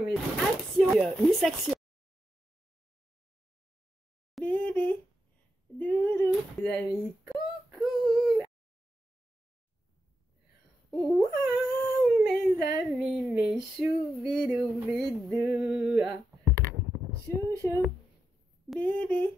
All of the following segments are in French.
Action. Euh, Miss Action. Bébé. Doudou. Les amis, coucou. Waouh, mes amis, mes choubidou bidou ah. Chouchou Bébé.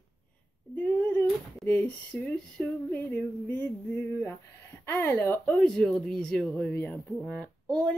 Doudou. Les chouchous bidou bidou ah. Alors, aujourd'hui, je reviens pour un haul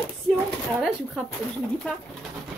Action Alors là, je vous, je vous dis pas,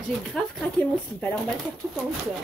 j'ai grave craqué mon slip. Alors, on va le faire tout en hauteur.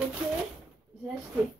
Ok J'ai acheté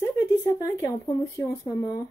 ce petit sapin qui est en promotion en ce moment.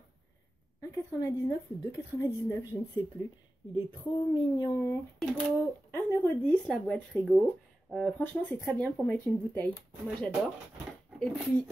1,99 ou 2,99, je ne sais plus. Il est trop mignon. Frigo, 1,10€ la boîte frigo. Euh, franchement, c'est très bien pour mettre une bouteille. Moi, j'adore. Et puis,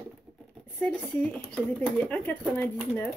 celle-ci, je les ai payées 1,99.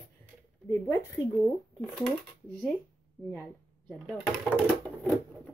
Des boîtes frigo qui sont géniales. J'adore.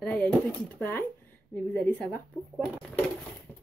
Là, il y a une petite paille, mais vous allez savoir pourquoi.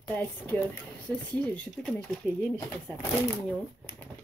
Parce que ceci, je ne sais plus comment je l'ai payé, mais je trouve ça très mignon.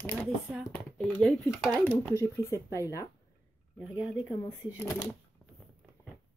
Regardez ça. Et il n'y avait plus de paille, donc j'ai pris cette paille-là. Et regardez comment c'est joli.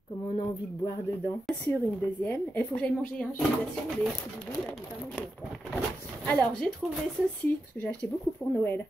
Comme on a envie de boire dedans. Bien sûr, une deuxième. Il faut que j'aille manger, hein. Je suis choux là, pas mangé. Alors, j'ai trouvé ceci, parce que j'ai acheté beaucoup pour Noël.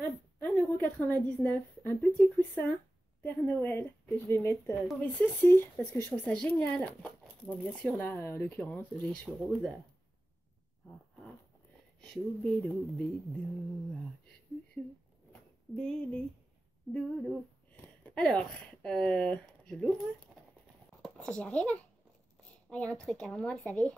1,99€, un petit coussin Père Noël que je vais mettre. Euh, trouvé ceci, parce que je trouve ça génial. Bon, bien sûr, là, en l'occurrence, j'ai les cheveux roses. Ah, ah. Choubidou, bidou, ah, bébé, doudou. Alors, euh, je l'ouvre. Si j'y arrive, il y a un truc. Alors moi, vous savez,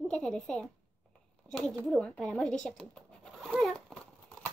une elle le fait. Hein. J'arrive du boulot. Hein. Voilà, moi je déchire tout. Voilà.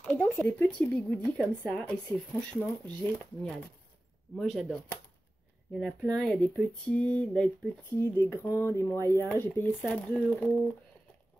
Et donc c'est des petits bigoudis comme ça et c'est franchement génial. Moi j'adore. Il y en a plein, il y a des petits, des petits, des grands, des moyens. J'ai payé ça 2 euros.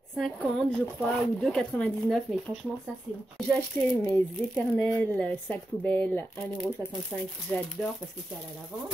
50 je crois ou 2,99 mais franchement ça c'est bon. J'ai acheté mes éternels sacs poubelles 1,65€. J'adore parce que c'est à la lavande.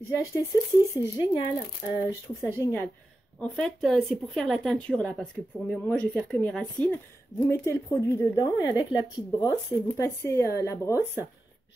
J'ai acheté ceci, c'est génial. Euh, je trouve ça génial. En fait, euh, c'est pour faire la teinture là, parce que pour moi, je vais faire que mes racines. Vous mettez le produit dedans et avec la petite brosse, et vous passez euh, la brosse.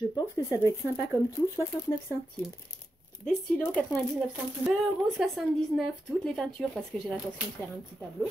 Je pense que ça doit être sympa comme tout, 69 centimes. Des stylos, 99 centimes. 2,79€ toutes les teintures, parce que j'ai l'intention de faire un petit tableau.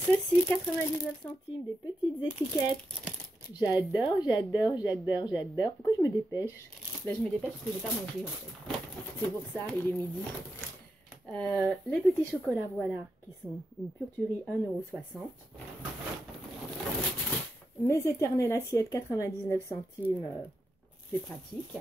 Ceci, 99 centimes, des petites étiquettes. J'adore, j'adore, j'adore, j'adore. Pourquoi je me dépêche? Ben, Je me dépêche parce que je n'ai pas mangé en fait. C'est pour ça, il est midi. Euh, les petits chocolats, voilà, qui sont une purturie 1,60€. Mes éternelles assiettes, 99 centimes, euh, c'est pratique.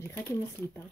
J'ai craqué mon slip. Hein.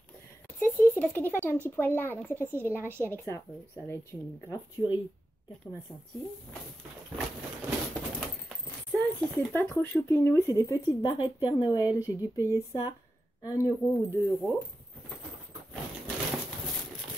Ceci, c'est parce que des fois j'ai un petit poil là, donc cette fois-ci je vais l'arracher avec ça. Euh, ça va être une grave tuerie, 80 centimes. Ça, si c'est pas trop choupinou, c'est des petites barrettes Père Noël. J'ai dû payer ça 1 euro ou 2 euros.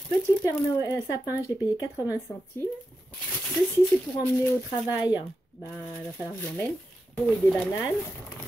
Petit Père Noël, euh, sapin, je l'ai payé 80 centimes. Ceci, c'est pour emmener au travail. Ben, il va falloir que je l'emmène. Oh, des bananes.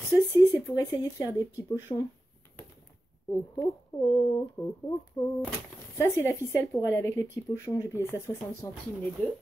Ceci, c'est pour essayer de faire des petits pochons. Oh, oh, oh, oh, oh, oh. Ça, c'est la ficelle pour aller avec les petits pochons. J'ai payé ça 60 centimes les deux.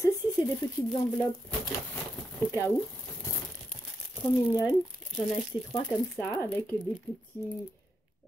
Ceci, c'est des petites enveloppes au cas où. Trop mignonnes. J'en ai acheté trois comme ça, avec des petits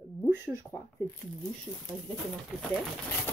bouches, je crois. Cette petite bouche, je ne sais pas exactement ce que c'est.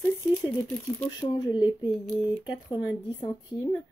Ceci, c'est des petits pochons. Je l'ai payé 90 centimes.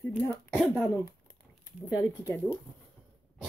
C'est bien, pardon, pour faire des petits cadeaux. Vous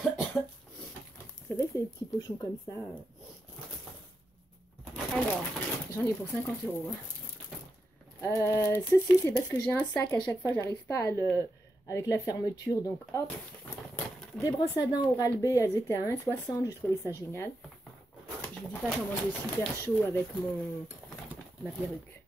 savez, c'est des petits pochons comme ça. Alors, j'en ai pour 50 euros. Hein. Euh, ceci, c'est parce que j'ai un sac. À chaque fois, j'arrive pas à le... Avec la fermeture, donc hop. Des brosses à dents Oral B, elles étaient à 1,60. Je trouvais ça génial. Je vous dis pas comment j'ai super chaud avec mon ma perruque.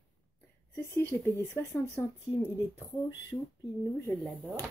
Ceci, je l'ai payé 60 centimes. Il est trop choupinou, je l'adore.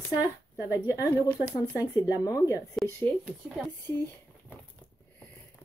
Ça, ça va dire 1,65€. C'est de la mangue séchée. C'est super. Ici,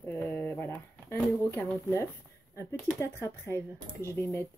euh, voilà, 1,49€. Un petit attrape-rêve que je vais mettre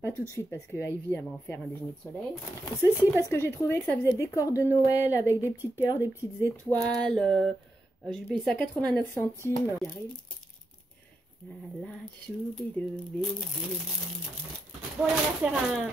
pas tout de suite parce que Ivy va en faire un déjeuner de soleil. Ceci parce que j'ai trouvé que ça faisait décor de Noël avec des petits cœurs, des petites étoiles. Euh, je lui ça 89 centimes. Arrive. La la Bon, là, on va faire un...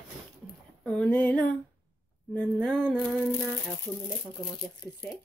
On est là. nanana. Alors, faut me mettre en commentaire ce que c'est.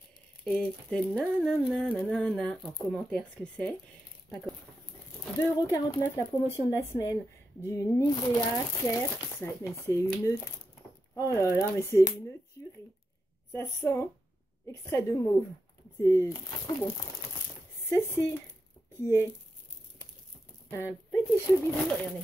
Et nanana en commentaire ce que c'est. 2,49€ la promotion de la semaine du Nivea, certes, mais c'est une... Oh là là, mais c'est une tuerie. Ça sent extrait de mauve. C'est trop bon. Ceci qui est un petit choubidou, regardez.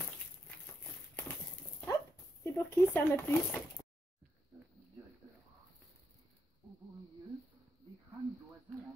Hop, c'est pour qui ça, ma puce?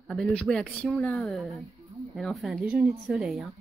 Ah ben le jouet action là, euh, elle en fait un déjeuner de soleil. Hein.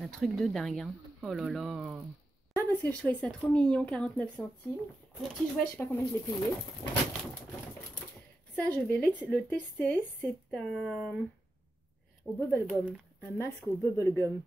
Un truc de dingue. Hein. Oh là là. Ah parce que je trouvais ça trop mignon, 49 centimes. Le petit jouet, je sais pas combien je l'ai payé. Ça, je vais le tester. C'est un au bubblegum. Un masque au bubblegum.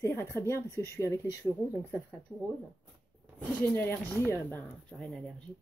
Ça ira très bien parce que je suis avec les cheveux roses, donc ça fera tout rose. Si j'ai une allergie, euh, ben j'aurai une allergie.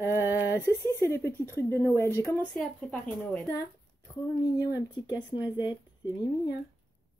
Euh, ceci, c'est les petits trucs de Noël. J'ai commencé à préparer Noël. Ça, trop mignon, un petit casse-noisette. C'est mimi, hein.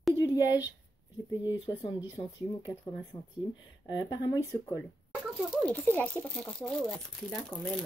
Et du liège. J'ai payé 70 centimes ou 80 centimes. Euh, apparemment, il se colle. 50 euros, mais qu'est-ce que j'ai acheté pour 50 euros À ce prix-là, quand même.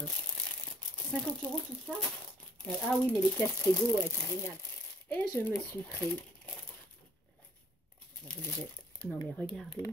50 euros tout ça? Ah oui, mais les casse frigo, elles sont géniales. Et je me suis pris. Non, mais regardez.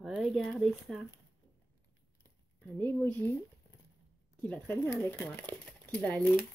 Regardez ça. Un emoji qui va très bien avec moi. Qui va aller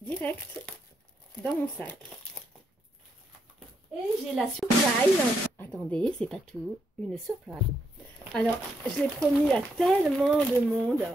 direct dans mon sac. Et j'ai la surprise. Attendez, c'est pas tout. Une surprise. Alors, je l'ai promis à tellement de monde,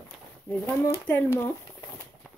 mais vraiment tellement,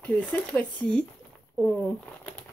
que cette fois-ci, on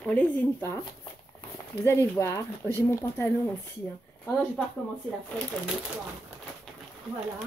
on lésine pas. Vous allez voir. Oh, j'ai mon pantalon aussi. Hein. Ah non, je vais pas recommencer la fête comme le soir. Voilà.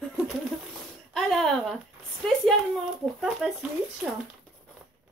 Alors, spécialement pour Papa Switch.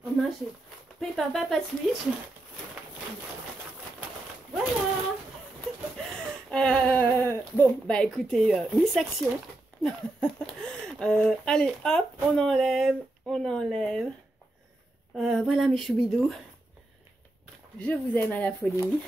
Oh non, j'ai Papa, Papa Switch. Voilà. Euh, bon, bah écoutez, euh, Miss Action. Euh, allez, hop, on enlève, on enlève. Voilà mes choubidous. Je vous aime à la folie.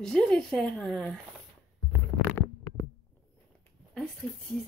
Je vais faire un, un striptease.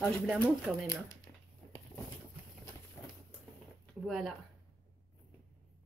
Alors je vous la montre quand même. Hein. Voilà.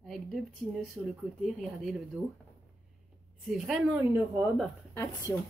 Avec deux petits nœuds sur le côté, regardez le dos. C'est vraiment une robe action.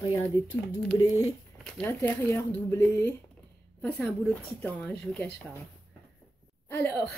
Regardez, toute doublée, l'intérieur doublé. Enfin, c'est un boulot de titan, hein, je vous cache pas. Alors,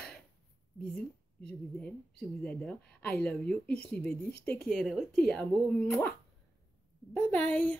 bisous, je vous aime, je vous adore. I love you, ich liebe dich, te quiero, ti amo, moi. Bye bye.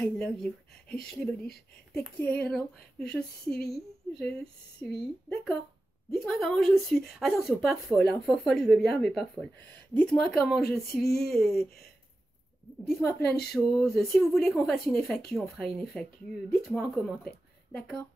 I love you. Ich liebe dich. Te quiero. Je suis. Je suis. D'accord. Dites-moi comment je suis. Attention, pas folle. Hein. Folle, je veux bien, mais pas folle. Dites-moi comment je suis et dites-moi plein de choses. Si vous voulez qu'on fasse une FAQ, on fera une FAQ. Dites-moi en commentaire. D'accord?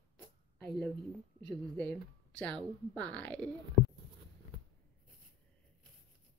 I love you. Je vous aime. Ciao. Bye.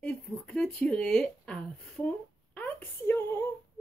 Et pour clôturer, à fond, action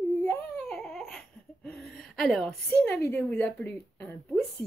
Yeah Alors, si ma vidéo vous a plu, un pouce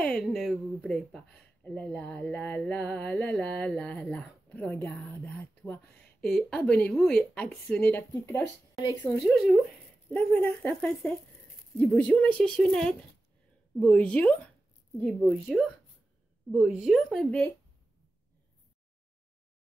elle ne vous plaît pas. La la la la la la la. Regarde à toi. Et abonnez-vous et actionnez la petite cloche avec son joujou. La voilà, la princesse. Dis bonjour ma chouchounette. Bonjour. Dis bonjour. Bonjour bébé.